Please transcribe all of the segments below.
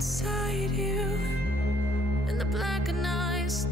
inside you. And the black and ice.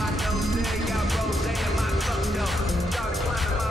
my nose, nigga, got rose in my cup, though. Started climbing my